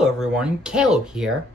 Hello everyone, Caleb here.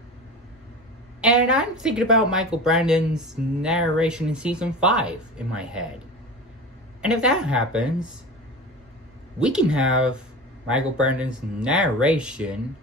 And I'm thinking about Michael Brandon's narration in season 5 in my head. And if that happens, we can have Michael Brandon's narration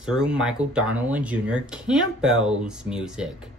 through Michael Donovan Jr. Campbell's music.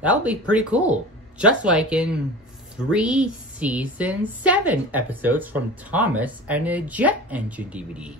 That'll be pretty cool. Just like in three season seven episodes from Thomas and the Jet Engine DVD.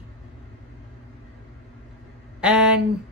And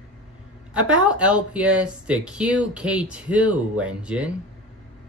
about LPS, the QK2 engine,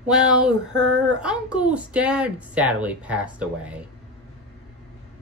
well, her uncle's dad sadly passed away.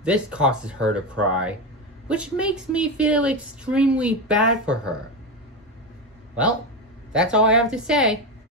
This causes her to cry, which makes me feel extremely bad for her. Well, that's all I have to say.